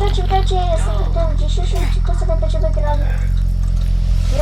witajcie, witajcie, jestem tutaj w dzisiejszym odcinku sobie będziemy grali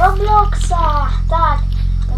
Robloxa, tak.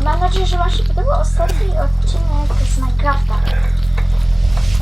Mam nadzieję, że Wam się podobał ostatni odcinek z Minecrafta.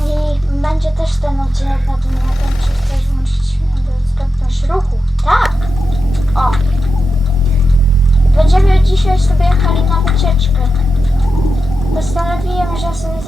I będzie też ten odcinek na tym, tym, czy chcesz włączyć dostępność ruchu. Tak! O! Będziemy dzisiaj sobie jechali na wycieczkę. Postanowiłem, że sobie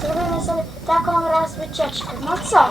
Zrobimy sobie taką raz wycieczkę. No co?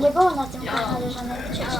Nie było na tym kanale żadnej wycieczki.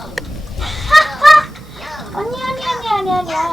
o nie, nie, nie, nie, nie.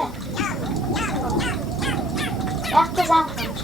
Jak to zamknąć?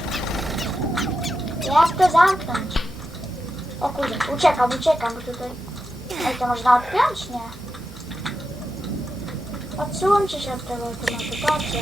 Jak to zamknąć? O kurde, uciekam, uciekam, bo tutaj... Ej, to można odpiąć? Nie. Odsuńcie się od tego automatu, patrzcie.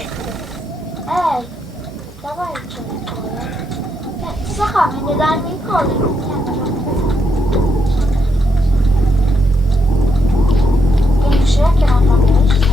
Ej, dawajcie mi kolej. Nie, Zachamy, nie daj mi kolej. Nie, no. Większy, jakie mam tam wejść?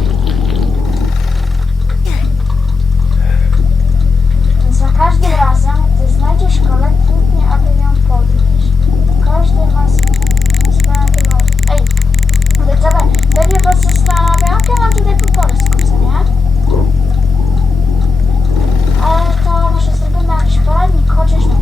Za każdym razem, gdy znajdziesz kolej, kliknij, aby ją podnieść. Każdy ma s- swoją drogę. Ej, ale dobra, będzie was zastanawiał, jak ja mam tutaj po polsku, co nie? Ale to może zrobimy jakiś poradnik, chociaż no.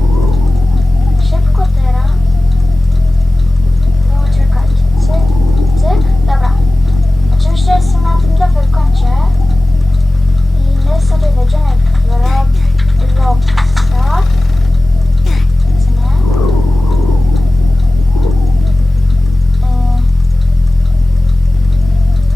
Szybko teraz. No czekajcie, cyk, cyk, dobra. Oczywiście jestem na tym nowym koncie. I my sobie wejdziemy w Robloxa. Co nie? Yy.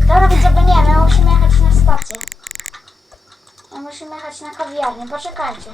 Dobra, widzowie, nie, my musimy jechać na stację. My na kawiarnię, poczekajcie.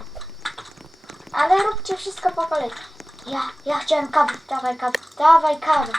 Ale róbcie wszystko po kolei. Ja, ja chciałem kawy, dawaj kawy, dawaj kawy.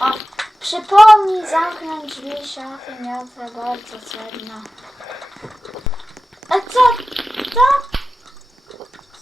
O, przypomnij zamknąć drzwi szafy, miotę, bardzo cenna. A co, co?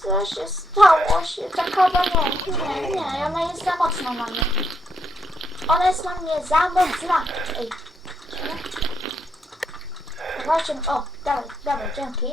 Co się stało się? Ta kawa nie, nie, nie, ona jest za mocna na mnie. Ona jest na mnie za mocna. Ej, Dawajcie, o, dawaj, dawaj, dzięki.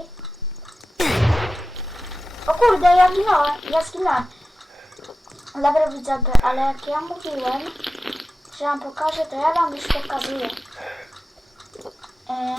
O kurde, ja ginąłem, ja zginąłem. Dobra widzowie, ale jak ja mówiłem, że wam pokażę, to ja wam już pokazuję. Eee,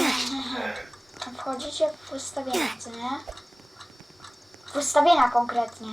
wchodzicie w ustawienia, co nie? W ustawienia konkretnie.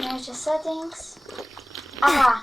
Mieliście settings. Aha.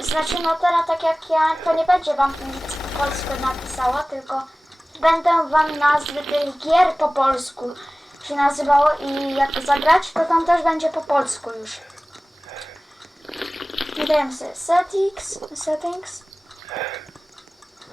Y, Znaczy no teraz tak jak ja, to nie będzie wam nic po polsku napisała, tylko będę wam nazwy tych gier po polsku się nazywało i jak zagrać, to tam też będzie po polsku już. Dajemy sobie settings, settings.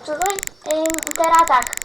Tutaj, ym, teraz tak.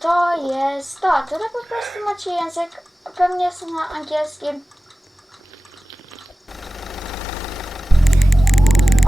To jest to, tutaj po prostu macie język, pewnie jest na angielskim.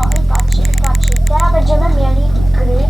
O i patrzcie, i patrzcie, teraz będziemy mieli gry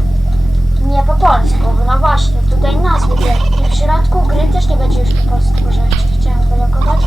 nie po polsku, no właśnie, tutaj nazwy gier. I w środku gry też nie będzie już po polsku, że chciałam wylokować.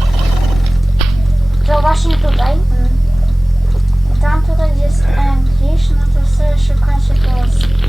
To właśnie tutaj. mm, Tam tutaj jest English, no to sobie szukajcie polskiego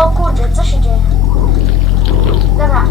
O kurde, co się dzieje? Dobra.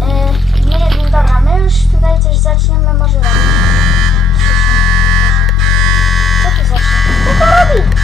Yy, nie wiem, dobra, my już tutaj coś zaczniemy może robić. Co tu zacznie? Co to robi?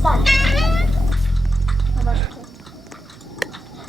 stanie. Zobaczcie.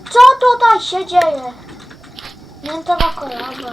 Co tutaj się dzieje? Miętowa kolaba.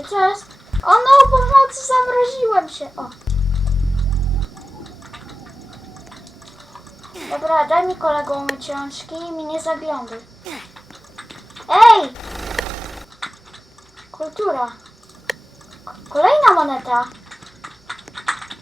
I co jest? O no, pomocy, zamroziłem się. O. Dobra, daj mi kolego ciężki i mi nie zaglądy. Ej! Kultura. Kolejna moneta.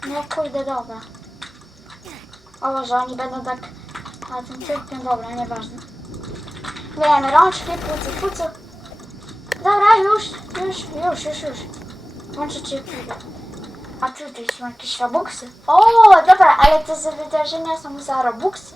No kurde, dobra. O Boże, oni będą tak na tym cyrkiem, dobra, nieważne. Myjemy rączki, pucu, pucu. Dobra, już, już, już, już, już. Włączycie chwilę. A tu tutaj są jakieś robuxy. O, dobra, ale te wydarzenia są za robuxy.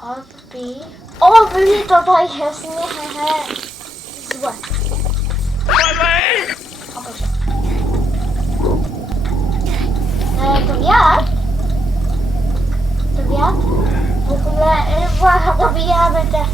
Odbij. O, tutaj jest, nie. Złe. E, to wiatr? To wiatr? W ogóle, e, błaga, dobijamy te...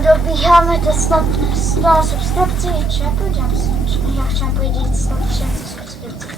Dobijamy te 100, 100 subskrypcji. Czy ja powiedziałam 100? Czy- Ja chciałam powiedzieć 100 tysięcy subskrypcji.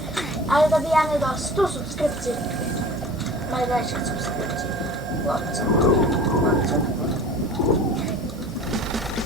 Ale dobijamy do 100 subskrypcji. Najdalszych subskrypcji. Chłopcy.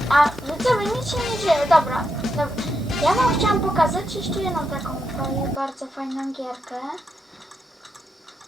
A widzowie, nic się nie dzieje. Dobra. dobra. Ja wam chciałam pokazać jeszcze jedną taką fajną, bardzo fajną gierkę.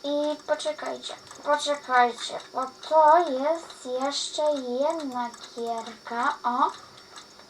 I poczekajcie, poczekajcie, bo to jest jeszcze jedna gierka. O,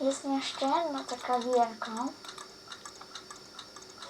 jest jeszcze jedna taka gierka.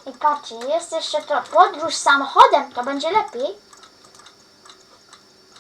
I patrzcie, jest jeszcze to podróż samochodem, to będzie lepiej.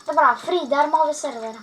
Dobra, free, darmowy serwer.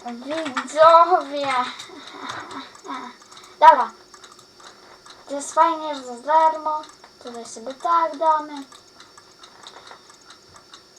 Widzowie. Dobra. To jest fajnie, że za darmo. Tutaj sobie tak damy.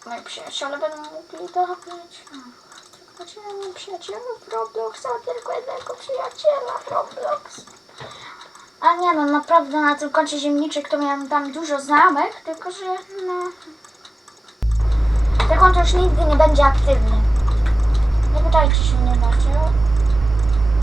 Moi przyjaciele będą mogli dobić. Tylko nie przyjacielów w Robloxa, tylko jednego przyjaciela Roblox. A nie no, naprawdę na tym koncie ziemniczych to miałem tam dużo znajomych, tylko że no... Ten konto już nigdy nie będzie aktywny. Nie pytajcie się mnie dlaczego.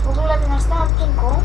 W ogóle w następnym odcinku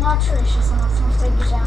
No czuję się samotną w tej grze.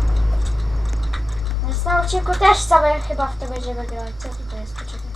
W następnym odcinku też sobie chyba w to będziemy grać. Co tutaj jest? Poczekaj.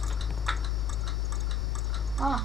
O!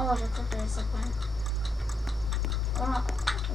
O może to jest za plan? O,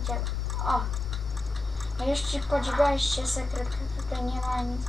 idziemy. O! No ci podziwialiście sekret, tutaj nie ma nic.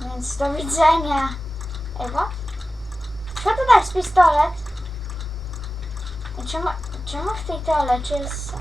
Więc do widzenia. Ewa? Jest pistolet? Czemu, czemu w tej toalecie jest...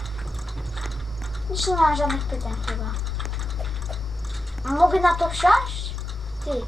Nic nie mam żadnych pytań chyba. Mogę na to wsiąść? Ty,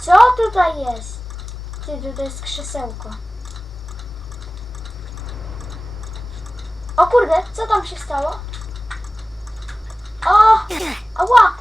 co tutaj jest? Ty, tutaj jest krzesełko. O kurde, co tam się stało? O! Ała!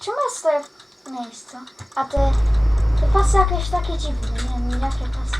Czemu ja stoję w miejscu? A te pasy jakieś takie dziwne. Nie wiem, jakie pasy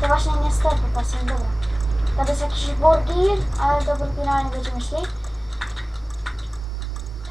to. Właśnie nie po pasy, dobra. To jest jakiś burgir, ale do burgira nie będziemy szli.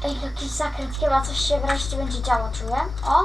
Ej, jakiś zakręt, chyba coś się wreszcie będzie działo, czuję. O!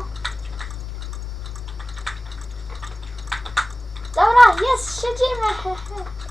Dobra, jest, siedzimy!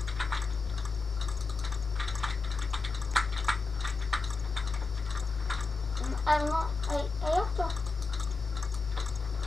A no, ej?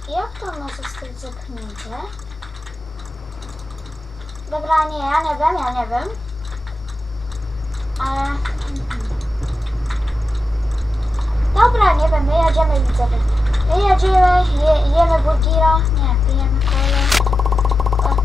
Jak to może zostać zamknięte? Dobra, nie, ja nie wiem, ja nie wiem. Ale... mhm. Dobra, nie wiem, my jedziemy widzowie. My jedziemy, je, jemy burgira. Nie, pijemy kolę. O.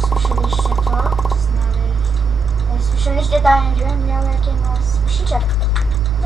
Słyszeliście to? Znaleźli. Słyszeliście, daję dźwięk, miał jakie nas.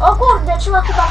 O kurde, trzeba chyba